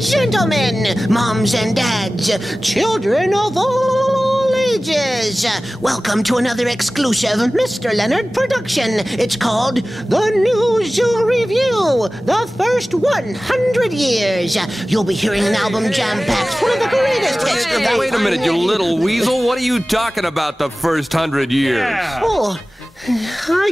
gentlemen, moms and dads, children of all ages, welcome to another exclusive Mr. Leonard production. It's called The New Zoo Review, the first 100 years. You'll be hearing an album jam packed full of the greatest hits. of Wait a minute, you little weasel. What are you talking about the first hundred years? Oh, hi,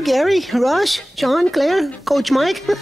Gary, Ross, John, Claire, Coach Mike.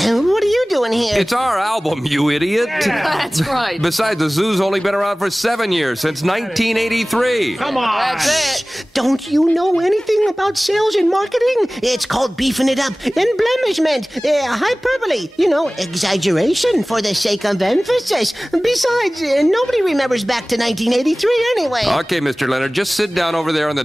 Uh, what are you doing here? It's our album, you idiot. That's right. Besides, the zoo's only been around for seven years, since 1983. Come on. That's it. Don't you know anything about sales and marketing? It's called beefing it up, embellishment, uh, hyperbole, you know, exaggeration for the sake of emphasis. Besides, uh, nobody remembers back to 1983 anyway. Okay, Mr. Leonard, just sit down over there on the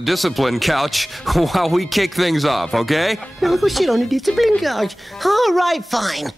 discipline couch while we kick things off, okay? No, go sit on the discipline couch. All right, fine.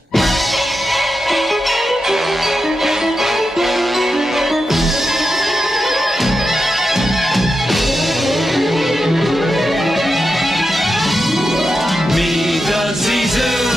Meet the Zizoo.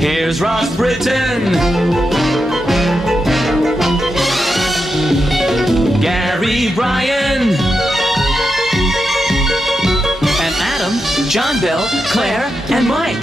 Here's Ross Brittain. John Bell, Claire, and Mike.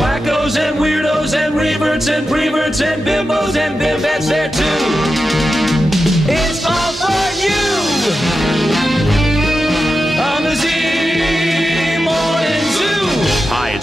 Wackos and weirdos and reverts and preverts and bimbos and bimbettes there too.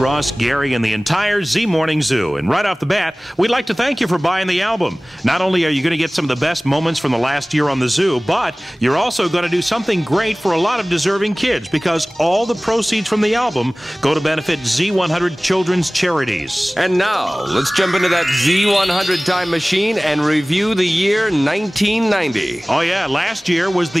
Ross, Gary, and the entire Z Morning Zoo. And right off the bat, we'd like to thank you for buying the album. Not only are you going to get some of the best moments from the last year on the zoo, but you're also going to do something great for a lot of deserving kids because all the proceeds from the album go to benefit Z100 children's charities. And now, let's jump into that Z100 time machine and review the year 1990. Oh, yeah, last year was the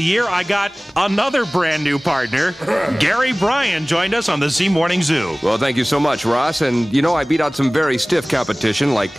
year I got another brand new partner. Gary Bryan joined us on the Z Morning Zoo. Well, thank you so much, Ross. And you know, I beat out some very stiff competition like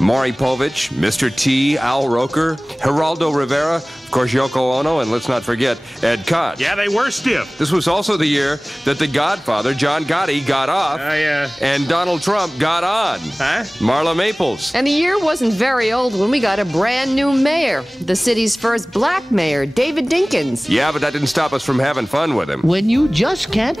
Maury Povich, Mr. T, Al Roker, Geraldo Rivera, course, Yoko Ono, and let's not forget Ed Koch. Yeah, they were stiff. This was also the year that the Godfather, John Gotti, got off I, uh, and Donald Trump got on. Huh? Marla Maples. And the year wasn't very old when we got a brand new mayor, the city's first black mayor, David Dinkins. Yeah, but that didn't stop us from having fun with him. When you just can't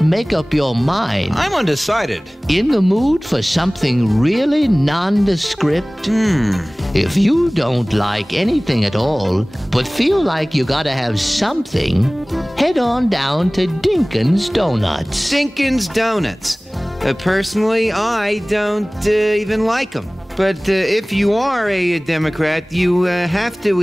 make up your mind, I'm undecided. in the mood for something really nondescript? Hmm. If you don't like anything at all, but feel like you gotta have something, head on down to Dinkin's Donuts. Dinkins Donuts. Uh, personally, I don't uh, even like them. But uh, if you are a Democrat, you uh, have to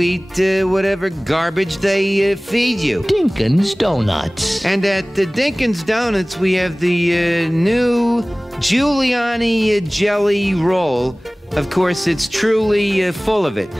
eat uh, whatever garbage they uh, feed you. Dinkin's Donuts. And at the Dinkins Donuts, we have the uh, new Giuliani uh, jelly roll. Of course, it's truly uh, full of it.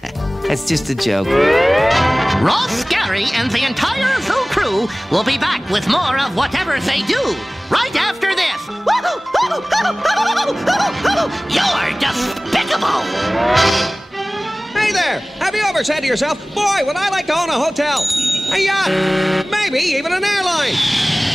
That's just a joke. Ross, Gary, and the entire Zoo crew will be back with more of whatever they do right after this. You're despicable! Hey there! Have you ever said to yourself, boy, would I like to own a hotel? A yacht? Maybe even an airline?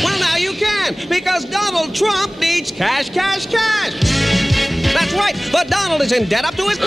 Well, now you can, because Donald Trump needs cash, cash, cash! That's right, but Donald is in debt up to his.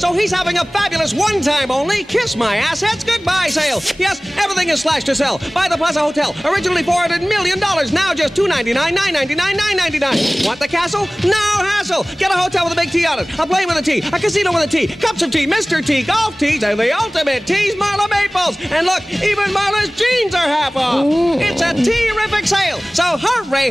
So he's having a fabulous one time only Kiss My Assets Goodbye sale. Yes, everything is slashed to sell. Buy the Plaza Hotel, originally $400 million, now just 299, 999, 999. Want the castle? No hassle. Get a hotel with a big T on it, a plane with a T, a casino with a T, cups of tea, Mr. T, golf tees, and the ultimate tees, Marla Maples. And look, even Marla's jeans are half off. It's a terrific sale. So hurry,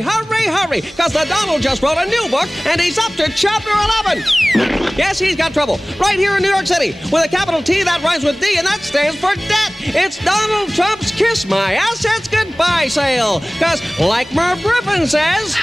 hurry, hurry, because the Donald just wrote a new book, and he's up to chapter 11. Yes, he's got trouble. Right here in New York City, with a capital T that rhymes with D, and that stands for debt. It's Donald Trump's Kiss My Assets Goodbye sale. Because, like Merv Griffin says,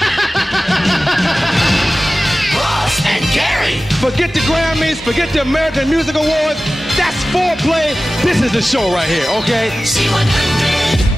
Ross and Gary! Forget the Grammys, forget the American Music Awards. That's foreplay. This is the show right here, okay? Z100!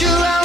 special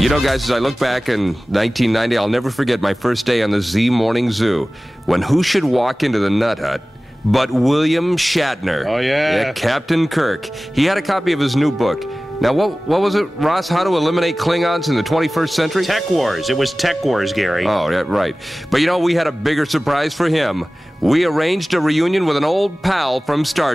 You know, guys, as I look back in 1990, I'll never forget my first day on the Z Morning Zoo when who should walk into the Nut Hut but William Shatner. Oh, yeah. Captain Kirk. He had a copy of his new book. Now, what what was it, Ross? How to eliminate Klingons in the 21st century? Tech Wars. It was Tech Wars, Gary. Oh, yeah, right. But you know, we had a bigger surprise for him. We arranged a reunion with an old pal from Star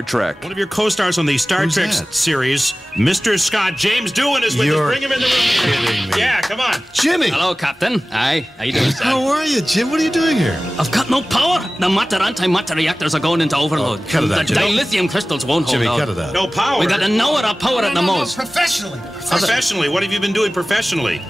Trek. One of your co-stars on the Star Who's Trek that? series, Mr. Scott James Doohan is with You're us. Bring him in the room. kidding me. Yeah, come on. Jimmy! Hello, Captain. Hi. how you doing, sir? How are you, Jim? What are you doing here? I've got no power. The matter anti-matter reactors are going into overload. Oh, cut it the out, Jimmy. dilithium crystals won't Jimmy, hold cut out. it out. No power. We got an hour of power at the most. professionally. Professionally, what have you been doing professionally?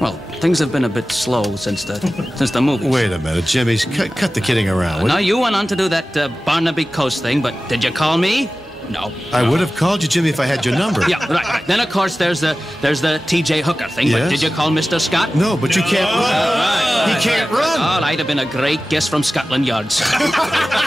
Well, things have been a bit slow since the since the movie. Wait a minute, Jimmy's Cut, cut the kidding around. will Now you? you went on to do that uh, Barbary Coast thing, but did you call me? No. I would have called you, Jimmy, if I had your number. Yeah, right, right. Then of course there's the there's the T.J. Hooker thing. Yes? But did you call Mr. Scott? No, but you can't run. he can't run. Oh, I'd have been a great guest from Scotland Yards.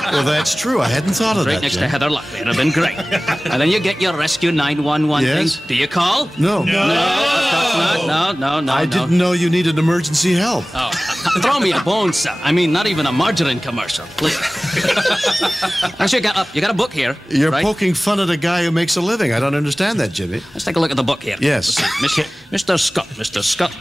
Well, that's true. I hadn't thought of right that. Right next Jim. to Heather Luck. It'd have been great. and then you get your rescue 911 Yes? thing. Do you call? No. No, no, no, no, no. I no. didn't know you needed emergency help. Oh, throw me a bone, sir. I mean, not even a margarine commercial, please. Actually, you got a, you got a book here. You're right? poking fun at a guy who makes a living. I don't understand that, Jimmy. Let's take a look at the book here. Yes. Let's see. Mis- Mr. Scott, Mr. Scott,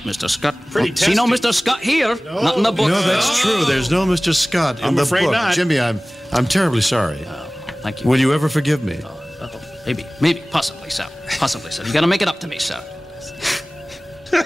Mr. Scott. Pretty Oh, See no. Mr. Scott here. Not in the book. No, that's true. There's no Mr. Scott in I'm the afraid book. not. Jimmy, I'm I'm terribly sorry. Oh, thank you. Will you ever forgive me? Oh, maybe, maybe, possibly, sir. Possibly, sir. You gotta make it up to me, sir.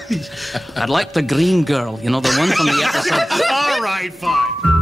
I'd like the green girl, you know, the one from the episode. All right, fine.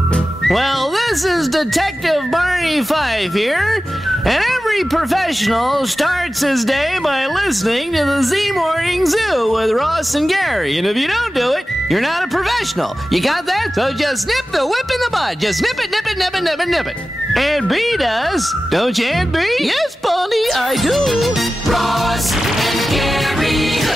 Well, this is Detective Barney Fife here, and every professional starts his day by listening to the Z Morning Zoo with Ross and Gary. And if you don't do it, you're not a professional. You got that? So just nip the whip in the bud. Just nip it, nip it, nip it, nip it, nip it. Aunt Bee does. Don't you, Aunt Bee? Yes, Bonnie, I do. Ross and Gary.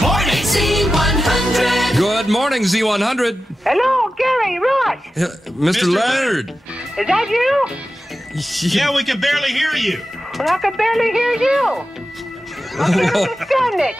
Good morning. Z100. Good morning, Z100. Hello, Gary, Ross. Mr. Mr. Leonard. Is that you? Yeah, we can barely hear you. Well, I can barely hear you. I can't understand it.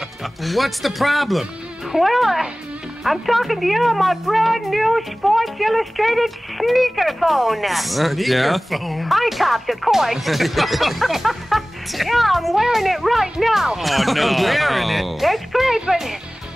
What's the problem? Well, uh, I'm talking to you on my brand new Sports Illustrated sneaker phone. yeah. Phone? High tops, of course. yeah, I'm wearing it right now. Oh, no. Oh. That's great, but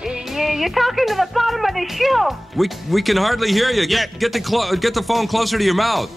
y- you're talking to the bottom of the shoe. We we can hardly hear you. Yeah. Get get the clo- get the phone closer to your mouth.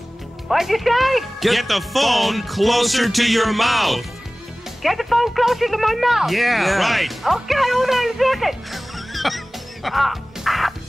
What'd you say? Get the phone closer to your mouth. Get the phone closer to my mouth. Yeah. Right. Okay, hold on a second.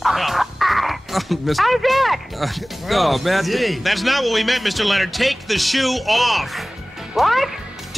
Oh, Miss- How's that? oh man, Gee. That's not what we meant, Mr. Leonard. Take the shoe off. What?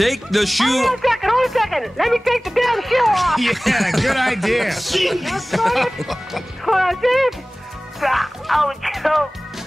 Take the Hold shoe. on a second, hold on a second. Let me take the damn shoe off. Yeah, good idea. That's it. Hold it? Ah, Oh,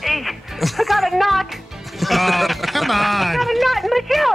I got a knot. Oh, come on. I on. got a knot in my shoe.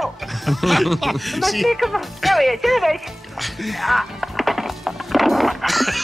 my sneaker. There he is. There he is.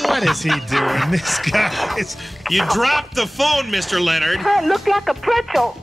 What is he doing? This guy is. You dropped the phone, Mr. Leonard. It looked like a pretzel.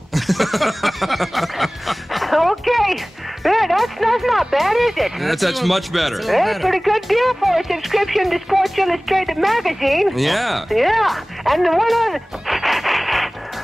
okay. Yeah, that's, that's not bad, is it? That's that's much better. That's a pretty good deal for a subscription to Sports Illustrated magazine. Yeah. Yeah, and the one other.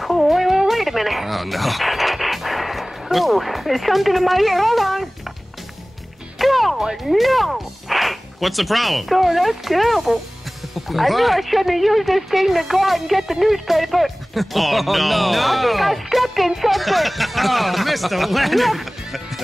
Oh, wait, wait, wait a minute. Oh no. Oh, there's something in my ear. Hold on. Oh, no. What's the problem? Oh, that's terrible. I knew I shouldn't have used this thing to go out and get the newspaper. Oh, oh no. I think I stepped in something. Oh, Mr. Leonard.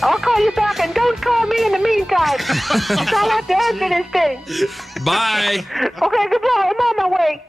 I'll call you back, and don't call me in the meantime. 'cause I'll have to answer this thing. Bye. Okay, goodbye. I'm on my way.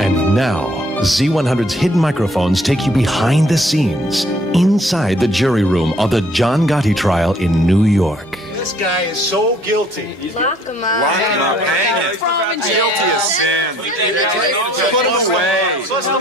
And now, Z100's hidden microphones take you behind the scenes, inside the jury room of the John Gotti trial in New York. This guy is so guilty. Lock him up. Hang him. Guilty as sin. Put him away. Put him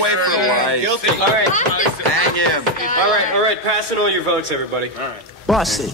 away for a while. Guilty. All right. Hang him. All right, all right. Pass in all your votes, everybody. All right. Bossy.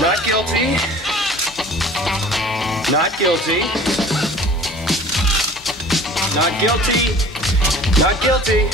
Not guilty. Not guilty. Not guilty. Not guilty.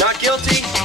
Not guilty.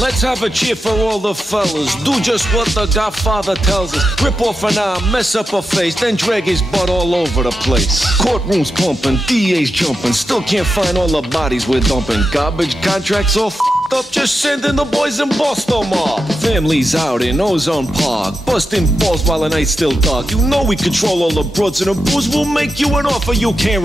Let's have a cheer for all the fellas. Do just what the Godfather tells us. Rip off an arm, mess up a face, then drag his butt all over the place. Courtrooms pumping, DAs jumping, still can't find all the bodies we're dumping. Garbage contracts all up, just sending the boys in Boston up. Families out in Ozone Park, busting balls while the night's still dark. You know we control all the broads and the booze. We'll make you an offer you can't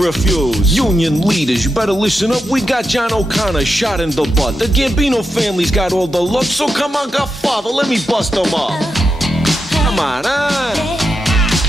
refuse. Union leaders, you better listen up. We got John O'Connor shot in the butt. The Gambino family's got all the luck, so come on, Godfather, let me bust them up. Come on, huh?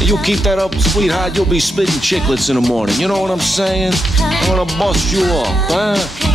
You keep that up, sweetheart, you'll be spitting chiclets in the morning. You know what I'm saying? I'm gonna bust you up, huh?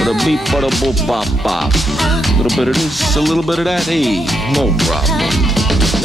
Bada beep, bada boop, bop, bop. A little bit of this, a little bit of that, hey, no problem.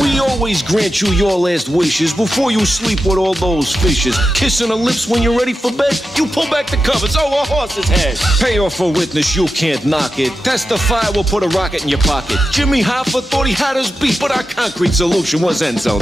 We always grant you your last wishes before you sleep with all those fishes. Kissing her lips when you're ready for bed, you pull back the covers, oh, a horse's head. Pay off a witness, you can't knock it. Testify, we'll put a rocket in your pocket. Jimmy Hoffa thought he had us beat, but our concrete solution was end zone.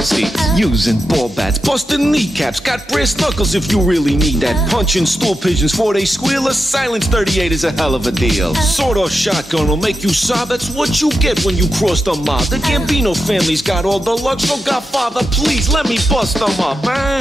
Using ball bats, busting kneecaps, got brass knuckles if you really need that. Punching stool pigeons before they squeal. A silence 38 is a hell of a deal. Sword or shotgun will make you sob. That's what you get when you cross the mob. The Gambino family's got all the luck, so Godfather, please let me bust them up, huh?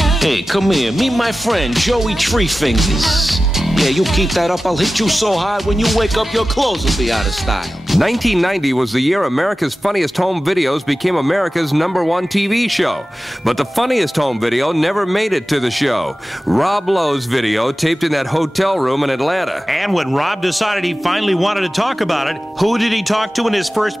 Hey, come here, meet my friend Joey Tree Fingers. Yeah, you keep that up, I'll hit you so hard when you wake up, your clothes will be out of style. 1990 was the year America's Funniest Home Videos became America's number one TV show. But the funniest home video never made it to the show. Rob Lowe's video taped in that hotel room in Atlanta. And when Rob decided he finally wanted to talk about it, who did he talk to in his first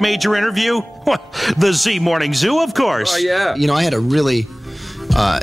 major interview? the Z Morning Zoo, of course. Oh, yeah. You know, I had a really, uh,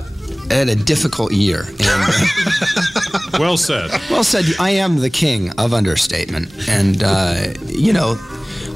I had a difficult year. And, uh, well said. well said. I am the king of understatement, and uh, you know,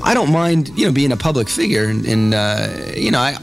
I don't mind you know being a public figure, and, and uh, you know, I,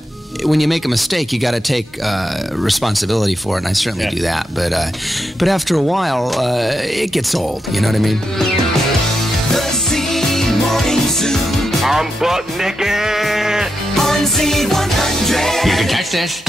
when you make a mistake, you got to take uh, responsibility for it, and I certainly Yeah. do that. But uh, but after a while, uh, it gets old. You know what I mean? The Z Morning Zoo. I'm butt naked. On Z100. You can touch this.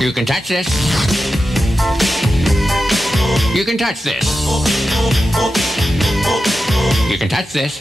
You can touch this. You can touch this. You can touch this.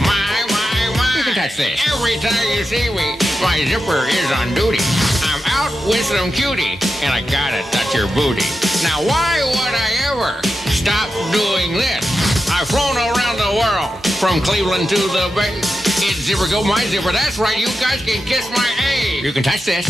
My, my, my. You can touch this. Every time you see me, my zipper is on duty. I'm out with some cutie, and I gotta touch your booty. Now, why would I ever stop doing this? I've flown around the world, from Cleveland to the Bay. It's zipper go my zipper. That's right, you guys can kiss my A. You can touch this.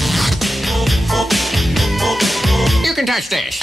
You can touch this.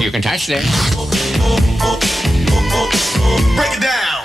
You can touch this. Break it down.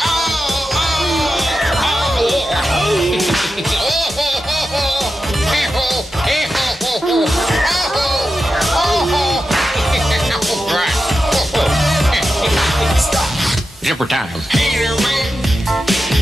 Zipper time. Hey there, man.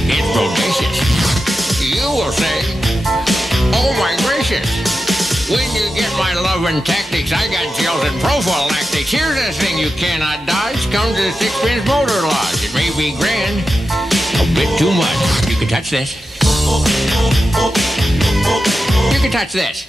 It's bodacious. You will say, oh my gracious. When you get my love and tactics, I got gels and prophylactics. Here's a thing you cannot dodge. Comes in a six-pence motor lodge. It may be grand, a bit too much. You can touch this. You can touch this.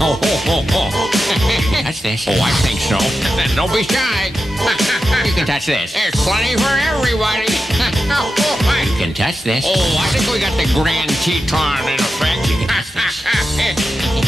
oh, oh, oh, oh. touch this. Oh, I think so. Then don't be shy. you can touch this. There's plenty for everybody. You can touch this. Oh, I think we got the Grand Teton in effect. You can touch this.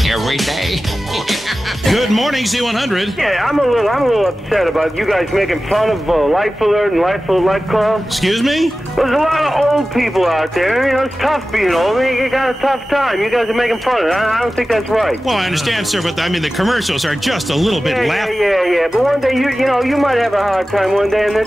Every day. Good morning, Z100. Yeah, I'm a little, I'm a little upset about you guys making fun of uh, Life Alert and Life Alert Life Call. Excuse me? There's a lot of old people out there. You know, it's tough being old. You got a tough time. You guys are making fun of it. I, I don't think that's right. Well, I understand, sir, but I mean, the commercials are just a little bit yeah, laugh. yeah, yeah, yeah. But one day, you, you know, you might have a hard time one day, and then.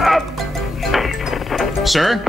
Uh, Sir?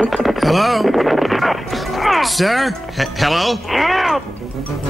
Hello? Sir? hello? Help!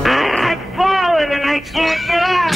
I, I've fallen and I can't get up.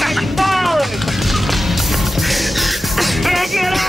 I've fallen. Can't get up.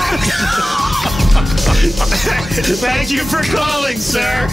Thank you for calling, sir.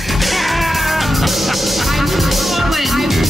We're,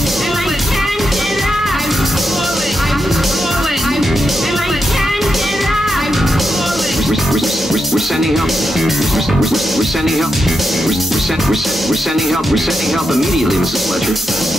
sending help. We're, we're, send, we're, we're sending help. We're sending help immediately, Mrs. Fletcher.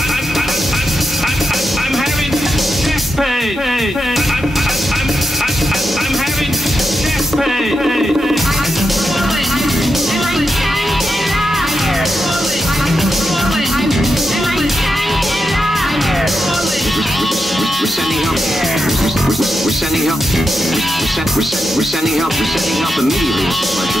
Sending help. We're, we're, we're sending help. We're sending help immediately, Mr. Fletcher.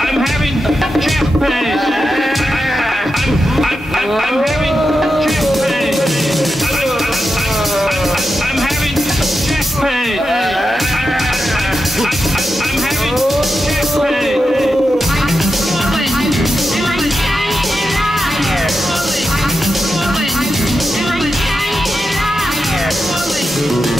I'm having chest pains. I'm, I'm, I'm having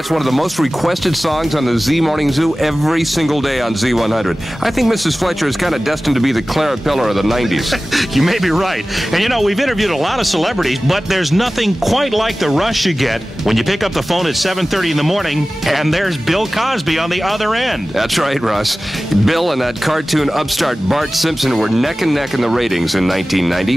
that's one of the most requested songs on the Z Morning Zoo every single day on Z100. I think Mrs. Fletcher is kind of destined to be the Clara Peller of the 90s. you may be right. And you know, we've interviewed a lot of celebrities, but there's nothing quite like the rush you get when you pick up the phone at 7:30 in the morning and there's Bill Cosby on the other end. That's right, Ross. Bill and that cartoon upstart Bart Simpson were neck and neck in the ratings in 1990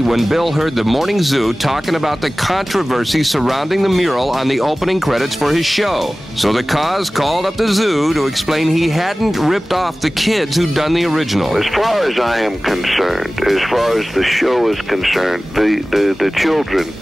when Bill heard the Morning Zoo talking about the controversy surrounding the mural on the opening credits for his show. So the Cos called up the zoo to explain he hadn't ripped off the kids who'd done the original. As far as I am concerned, as far as the show is concerned, the, the, the children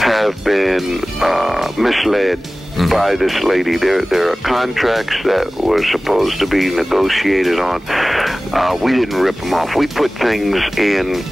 have been uh, misled by this lady. There, there are contracts that were supposed to be negotiated on. Uh, we didn't rip them off. We put things in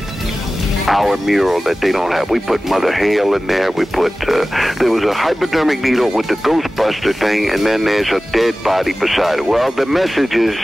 our mural that they don't have. We put Mother Hale in there. We put uh, there was a hypodermic needle with the Ghostbuster thing, and then there's a dead body beside it. Well, the message is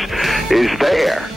is there.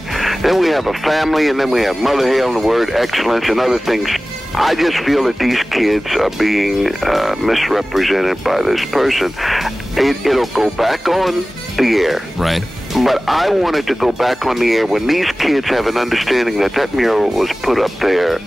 Then we have a family, and then we have Mother Hale and the word excellence and other things. I just feel that these kids are being uh, misrepresented by this person. It, it'll go back on the air. Right. But I wanted to go back on the air when these kids have an understanding that that mural was put up there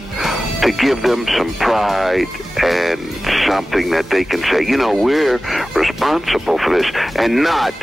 to give them some pride and something that they can say, you know, we're responsible for this and not.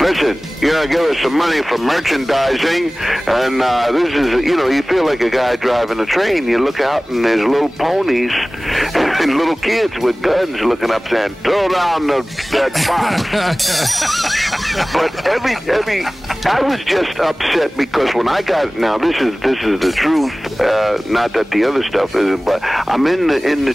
Listen, you know, give us some money for merchandising, and uh, this is, you know, you feel like a guy driving a train. You look out, and there's little ponies and little kids with guns looking up, saying, "Throw down the, that box." but every every I was just upset because when I got now this is this is the truth. Uh, not that the other stuff isn't, but I'm in the in the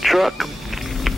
truck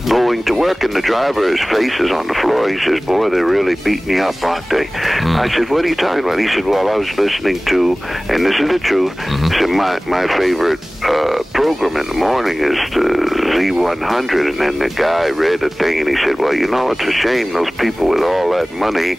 going to work, and the driver's face is on the floor. He says, "Boy, they're really beating you up, aren't they?" I said, "What are you talking about?" He said, "Well, I was listening to, and this is the truth." He said, "My my favorite uh, program in the morning is the Z100," and then the guy read a thing, and he said, "Well, you know, it's a shame those people with all that money,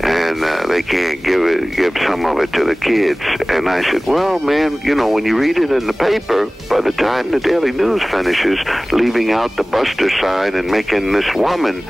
and uh, they can't give it, give some of it to the kids." And I said, "Well, man, you know, when you read it in the paper, by the time the Daily News finishes, leaving out the Buster sign and making this woman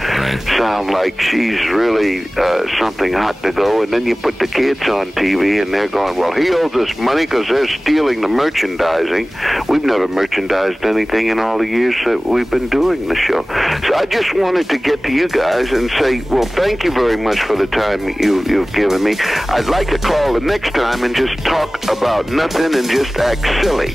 sound like she's really uh, something hot to go, and then you put the kids on TV, and they're going, well, he owes us money because they're stealing the merchandising. We've never merchandised anything in all the years that we've been doing the show. So I just wanted to get to you guys and say, well, thank you very much for the time you, you've given me. I'd like to call the next time and just talk about nothing and just act silly.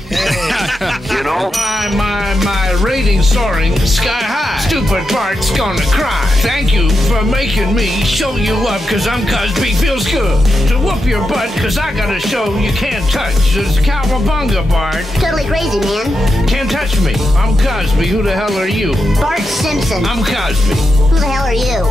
you know? My, my, my rating soaring sky high. Stupid Bart's gonna cry. Thank you for making me show you up, cause I'm Cosby feels good. To whoop your butt, cause I got a show you can't touch. It's Cowabunga, Bart. Totally crazy, man. Can't touch me. I'm Cosby. Who the hell are you? Bart Simpson. I'm Cosby. Who the hell are you?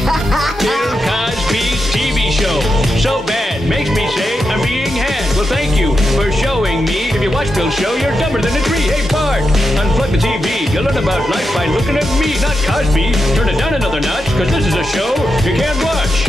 Bill Cosby's TV show. So bad, makes me say I'm being had. Well, thank you for showing me. If you watch Bill's show, you're dumber than a tree. Hey, Bart, unplug the TV. You'll learn about life by looking at me, not Cosby. Turn it down another notch, because this is a show you can't watch.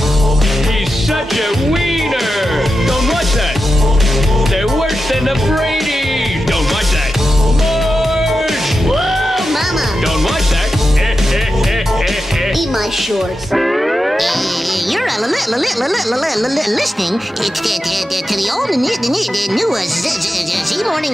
He's such a wiener. Don't watch that. They're worse than the Brady's. Don't watch that. Marge! Whoa, mama. Don't watch that. Eat my shorts. You're listening to the old and the new Z Morning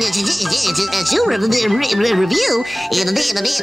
Zoo Review in the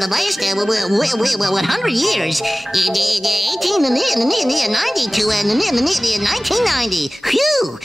last 100 years, 1892 and 1990. Phew.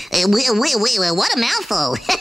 What a mouthful! Good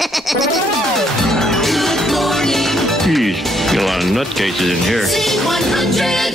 morning! Jeez, got a lot of nutcases in here. Z100!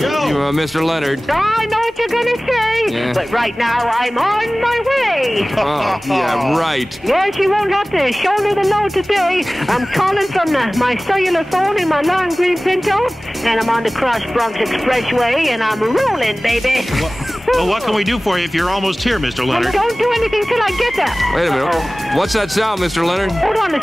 Yo. You, uh, Mr. Leonard. I know what you're going to say, yeah. but right now I'm on my way. Oh, yeah, right. Yes, you won't have to shoulder the load today. I'm calling from the, my cellular phone in my long green Pinto, and I'm on the Cross Bronx Expressway, and I'm rolling, baby. What, well, what can we do for you if you're almost here, Mr. Leonard? Well, don't do anything till I get there. Wait a minute. Uh -oh. What's that sound, Mr. Leonard? Hold on a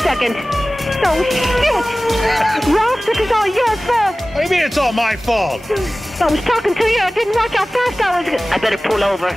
second. Oh, shit. Ross, this is all your fault. What do you mean it's all my fault? I was talking to you. I didn't watch how fast I was. I better pull over.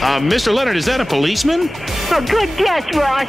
Uh, Mr. Leonard, is that a policeman? Oh, good guess, Ross.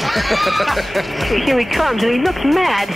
Here he comes, and he looks mad.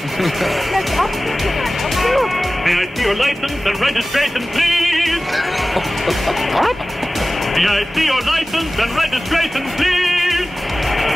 May I see your license and registration, please? what? May I see your license and registration, please?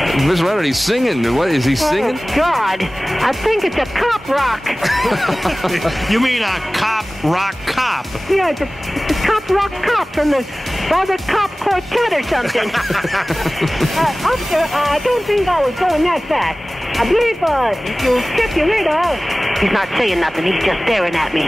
Mr. Leonard, he's singing. What is he singing? Oh, God. I think it's a cop rock. you mean a cop rock cop? Yeah, it's a, it's a cop rock cop from the Father Cop Quartet or something. uh, officer, uh, I don't think I was going that fast. I believe uh, you check your radar. He's not saying nothing. He's just staring at me.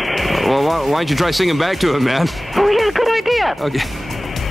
Well, why, why don't you try singing back to him, man? Oh, yeah, good idea. Okay.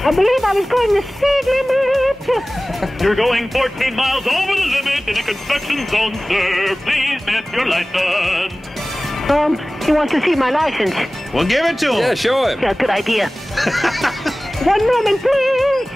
I believe I was going the speed limit. You're going 14 miles over the limit in a construction zone, sir. Please test your license. Um, he wants to see my license. Well, give it to him. Yeah, show him. Yeah, good idea. One moment, please.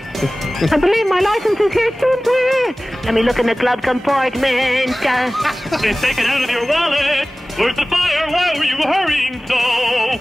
I believe my license is here somewhere. Let me look in the glove compartment. Uh, Please take it out of your wallet. Where's the fire? Why were you hurrying so?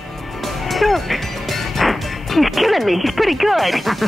look. He's killing me. He's pretty good. Keep your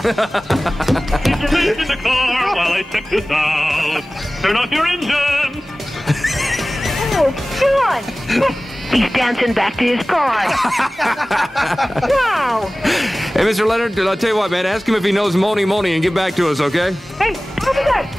in the car while I check this out. Turn off your engine. Oh, John. He's dancing back to his car. wow. Hey, Mr. Leonard, I'll tell you what, man. Ask him if he knows Mony Mony and get back to us, okay? Hey, over there.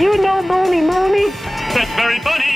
you know Mony Mony? That's very funny.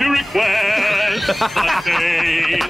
I don't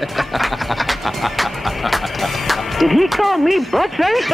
do. Did he call me buttface?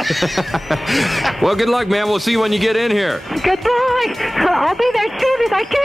well, good luck, man. We'll see you when you get in here. Goodbye. I'll be there soon as I can.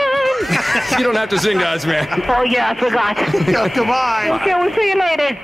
You don't have to sing to us, man. Oh, yeah, I forgot. Goodbye. Okay, we'll see you later.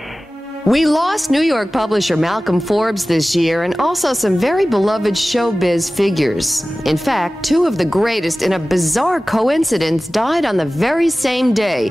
We lost New York publisher Malcolm Forbes this year and also some very beloved showbiz figures. In fact, two of the greatest, in a bizarre coincidence, died on the very same day.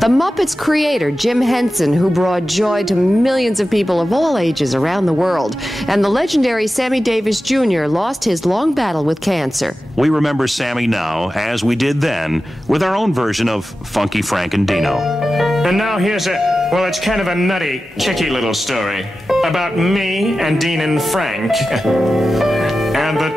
The Muppets creator, Jim Henson, who brought joy to millions of people of all ages around the world, and the legendary Sammy Davis Jr. lost his long battle with cancer. We remember Sammy now, as we did then, with our own version of Funky Frank and Dino. And now here's a, well, it's kind of a nutty, kicky little story about me and Dean and Frank and the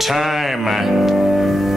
time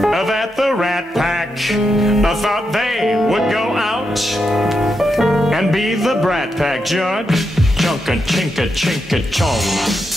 of at the Rat Pack. Thought they would go out and be the Brat Pack, George. Chunka, chinka, chinka, chong.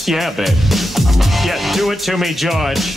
Yeah, babe. Yeah, do it to me, George.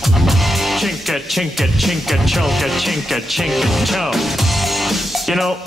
Chinka, chinka, chinka, chonka, chinka, chinka, chong. You know,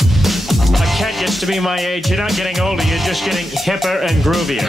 a cat gets to be my age. You're not getting older, you're just getting hipper and groovier.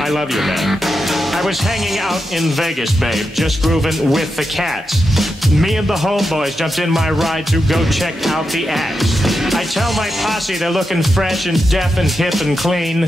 I love you, man. I was hanging out in Vegas, babe, just grooving with the cats. Me and the homeboys jumped in my ride to go check out the acts. I tell my posse they're looking fresh and deaf and hip and clean.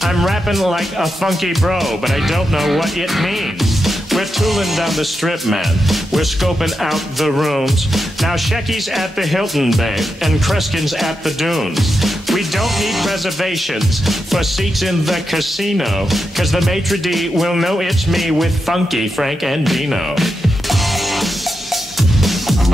I'm rapping like a funky bro, but I don't know what it means. We're tooling down the strip, man. We're scoping out the rooms. Now Shecky's at the Hilton, babe, and Kreskin's at the Dunes. We don't need reservations for seats in the casino, cause the maitre d' will know it's me with Funky Frank and Dino.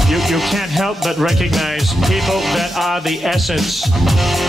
You, you can't help but recognize people that are the essence,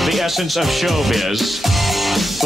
the essence of showbiz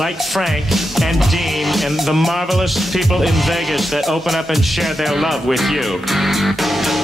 like Frank and Dean and the marvelous people in Vegas that open up and share their love with you.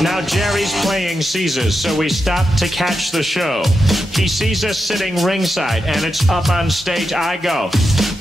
Now Jerry's playing Caesars, so we stop to catch the show. He sees us sitting ringside, and it's up on stage I go.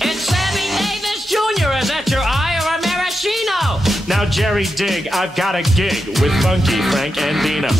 It's Sammy Davis Jr. Is that your eye or a maraschino? Now Jerry dig, I've got a gig with Funky Frank and Dino.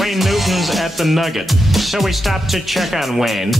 Wayne Newton's at the Nugget, so we stop to check on Wayne.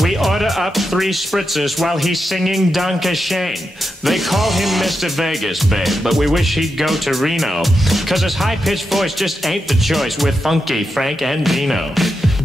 We order up three spritzers while he's singing Danke Schoen. They call him Mr. Vegas, babe, but we wish he'd go to Reno. Cause his high-pitched voice just ain't the choice with Funky Frank and Dino.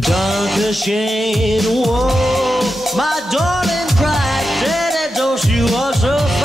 Danke Schoen, whoa, my darling cried, Daddy, don't you are so fast.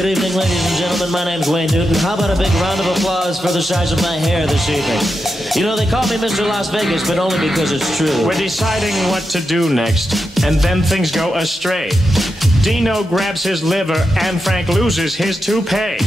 Good evening, ladies and gentlemen. My name's Wayne Newton. How about a big round of applause for the size of my hair this evening? You know, they call me Mr. Las Vegas, but only because it's true. We're deciding what to do next, and then things go astray. Dino grabs his liver, and Frank loses his toupee.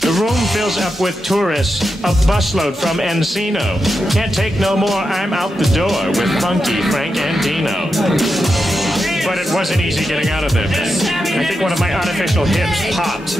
The room fills up with tourists, a busload from Encino. Can't take no more, I'm out the door with Funky, Frank, and Dino. But it wasn't easy getting out of there. I think one of my artificial hips popped.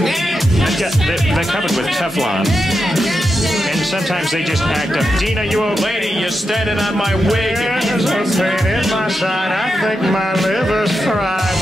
Got, they're, they're covered with Teflon. And sometimes they just act up. Dina, you okay? Lady, you're standing on my wig. There's a pain in my side. I think my liver's fried.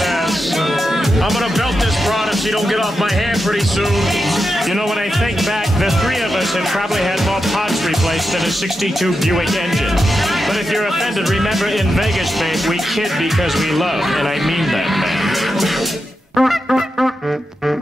I'm gonna belt this broad if she don't get off my hand pretty soon. You know, when I think back, the three of us had probably had more parts replaced than a 62 Buick engine. But if you're offended, remember in Vegas, babe, we kid because we love, and I mean that, Well,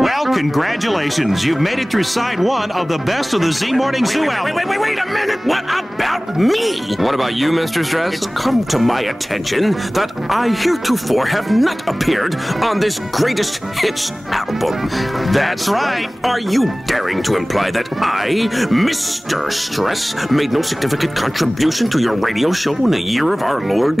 congratulations. You've made it through side one of the best of the Z Morning Zoo wait, album. wait, wait, wait, wait a minute. What about me? What about you, Mr. Stress? It's come to my attention that I heretofore have not appeared on this greatest hits album. That's right. Are you daring to imply that I, Mr. Stress, made no significant contribution to your radio show in the year of our Lord,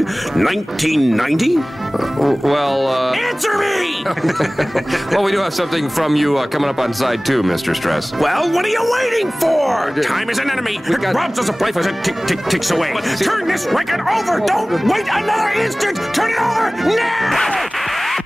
1990? well, uh. Answer me! well, we do have something from you uh, coming up on side two, Mr. Stress. Well, what are you waiting for? Time is an enemy. It robs us of life as it tick, tick, ticks away. Turn this record over. Don't wait another instant. Turn it over now!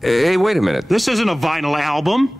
Hey, wait a minute. This isn't a vinyl album.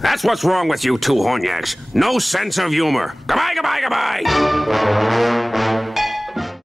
That's what's wrong with you two hornyaks. No sense of humor. Goodbye, goodbye, goodbye.